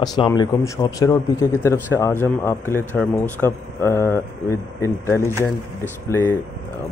अस्सलाम वालेकुम। शॉप से और पीके की तरफ़ से आज हम आपके लिए थर्मोस का विद इंटेलिजेंट डिस्प्ले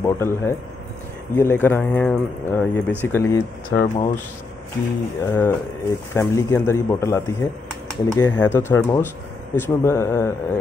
बॉटल है। ये लेकर आए हैं ये बेसिकली थर्मोस की आ, एक फैमिली के अंदर ये बॉटल आती है। यानी कि है तो थर्मोस इसमें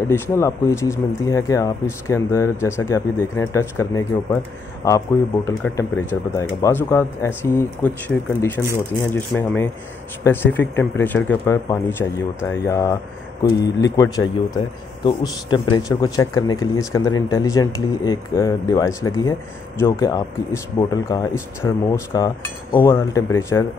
एडिशनल आपको ये चीज़ मिलती है कि आप इसके अंदर, जैसा कि आप ये देख रहे हैं टच करने के ऊपर आपको ये बोतल का टेम्परेचर बताएगा। बाज़ात ऐसी कुछ कंडीशन होती हैं जिसमें हमें स्पेसिफ़िक टेम्परेचर के ऊपर पानी चाहिए होता है या कोई लिक्विड चाहिए होता है। तो उस टेम्परेचर को चेक करने के लिए इसके अंदर इंटेलिजेंटली एक डिवाइस लगी है जो कि आपकी इस बोतल का, इस थर्मोस का ओवरऑल टेम्परेचर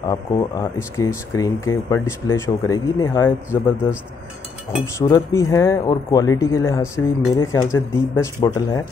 आपको इसके स्क्रीन के ऊपर डिस्प्ले शो करेगी। नहायत ज़बरदस्त खूबसूरत भी है और क्वालिटी के लिहाज से भी मेरे ख्याल से दी बेस्ट बोतल है।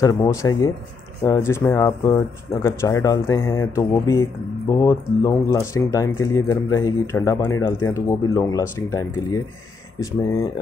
सरमोस है ये जिसमें आप अगर चाय डालते हैं तो वो भी एक बहुत लॉन्ग लास्टिंग टाइम के लिए गर्म रहेगी, ठंडा पानी डालते हैं तो वो भी लॉन्ग लास्टिंग टाइम के लिए इसमें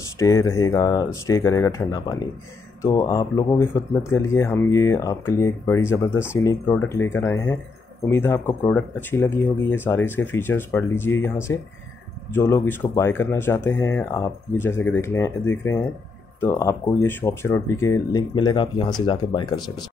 स्टे रहेगा स्टे करेगा ठंडा पानी। तो आप लोगों की खदमत के लिए हम ये आपके लिए एक बड़ी ज़बरदस्त यूनिक प्रोडक्ट लेकर आए हैं। उम्मीद है आपको प्रोडक्ट अच्छी लगी होगी। ये सारे इसके फ़ीचर्स पढ़ लीजिए यहाँ से। जो लोग इसको बाय करना चाहते हैं, आप ये जैसे कि देख लें, देख रहे हैं तो आपको ये शॉप से रोटी के लिंक मिलेगा, आप यहाँ से जाके बाय कर सकते